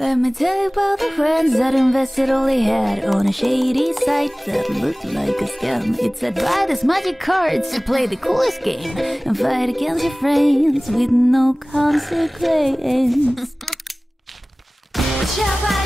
Let me tell you about the friends that invested all they had on a shady site that looked like a scam. It said buy this magic cards to play the coolest game and fight against your friends with no consequence.